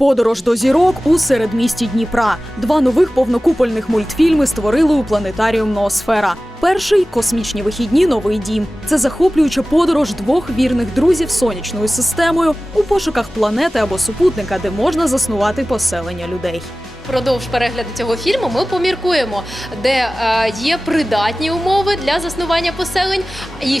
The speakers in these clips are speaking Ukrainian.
Подорож до зірок у середмісті Дніпра. Два нових повнокупольних мультфільми створили у планетаріум Ноосфера. Перший космічні вихідні новий дім. Це захоплююча подорож двох вірних друзів сонячною системою у пошуках планети або супутника, де можна заснувати поселення людей. Впродовж перегляду цього фільму ми поміркуємо, де е, є придатні умови для заснування поселень, і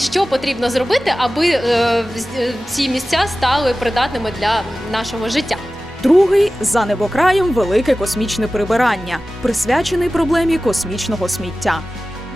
що потрібно зробити, аби е, е, ці місця стали придатними для нашого життя. Другий за небокраєм велике космічне прибирання, присвячений проблемі космічного сміття.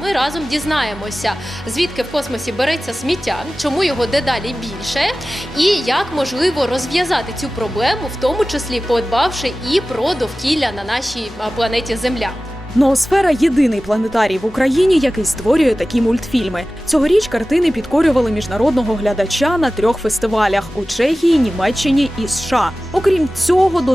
Ми разом дізнаємося, звідки в космосі береться сміття, чому його дедалі більше, і як можливо розв'язати цю проблему, в тому числі подбавши і про довкілля на нашій планеті Земля. Ноосфера єдиний планетарій в Україні, який створює такі мультфільми. Цьогоріч картини підкорювали міжнародного глядача на трьох фестивалях у Чехії, Німеччині і США. Окрім цього, до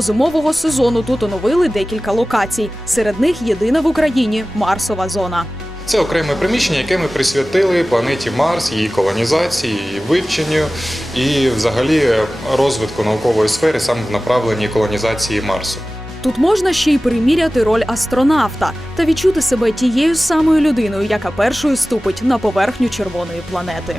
зимового сезону тут оновили декілька локацій. Серед них єдина в Україні Марсова зона. Це окреме приміщення, яке ми присвятили планеті Марс, її колонізації, її вивченню і взагалі розвитку наукової сфери саме в направленні колонізації Марсу. Тут можна ще й приміряти роль астронавта та відчути себе тією самою людиною, яка першою ступить на поверхню червоної планети.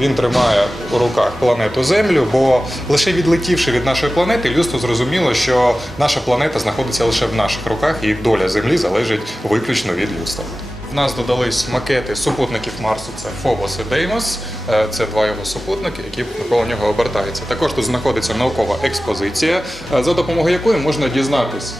Він тримає у руках планету Землю, бо лише відлетівши від нашої планети, людство зрозуміло, що наша планета знаходиться лише в наших руках, і доля Землі залежить виключно від людства. В нас додались макети супутників Марсу. Це Фобос і Деймос. Е, Це два його супутники, які навколо нього обертаються. Також тут знаходиться наукова експозиція, е, за допомогою якої можна дізнатись.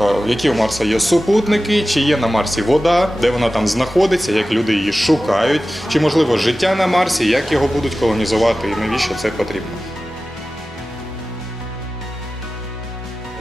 е, Які у Марса є супутники, чи є на Марсі вода, де вона там знаходиться, як люди її шукають, чи можливо життя на Марсі, як його будуть колонізувати і навіщо це потрібно.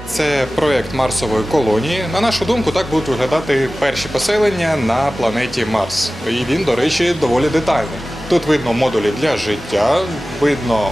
Це проєкт Марсової колонії. На нашу думку, так будуть виглядати перші поселення на планеті Марс. І він, до речі, доволі детальний. Тут видно модулі для життя, видно,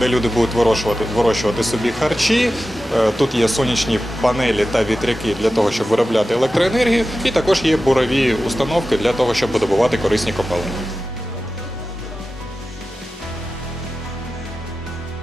де люди будуть вирощувати, вирощувати собі харчі. Е, Тут є сонячні панелі та вітряки для того, щоб виробляти електроенергію, і також є бурові установки для того, щоб видобувати корисні копалини.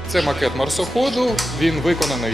Це макет марсоходу. Він виконаний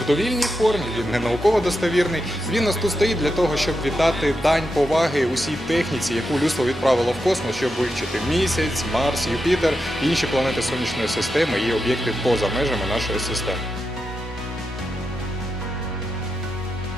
в довільній формі, він не науково достовірний. Він нас тут стоїть для того, щоб віддати дань поваги усій техніці, яку людство відправило в космос, щоб вивчити місяць, Марс, Юпітер інші планети сонячної системи і об'єкти поза межами нашої системи.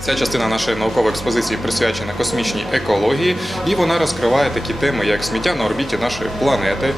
Ця частина нашої наукової експозиції присвячена космічній екології, і вона розкриває такі теми, як сміття на орбіті нашої планети, е,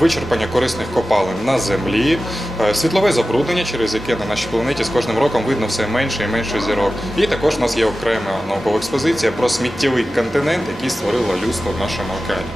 вичерпання корисних копалин на землі, е, світлове забруднення, через яке на нашій планеті з кожним роком видно все менше і менше зірок. І також у нас є окрема наукова експозиція про сміттєвий континент, який створило людство в нашому океані.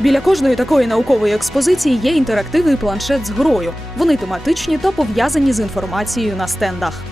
Біля кожної такої наукової експозиції є інтерактивний планшет з грою. Вони тематичні та пов'язані з інформацією на стендах.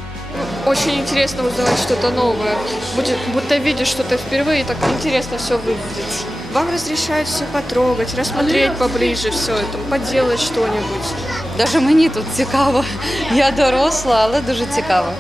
Очень интересно узнавать что-то новое. Будет, будто видишь что-то впервые, и так интересно все выглядит. Вам разрешают все потрогать, рассмотреть поближе все это, поделать что-нибудь. Даже мені тут цікаво. Я доросла, але дуже цікаво.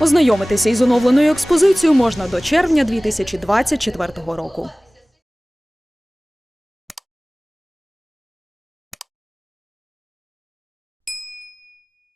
Ознайомитися із оновленою експозицією можна до червня 2024 року.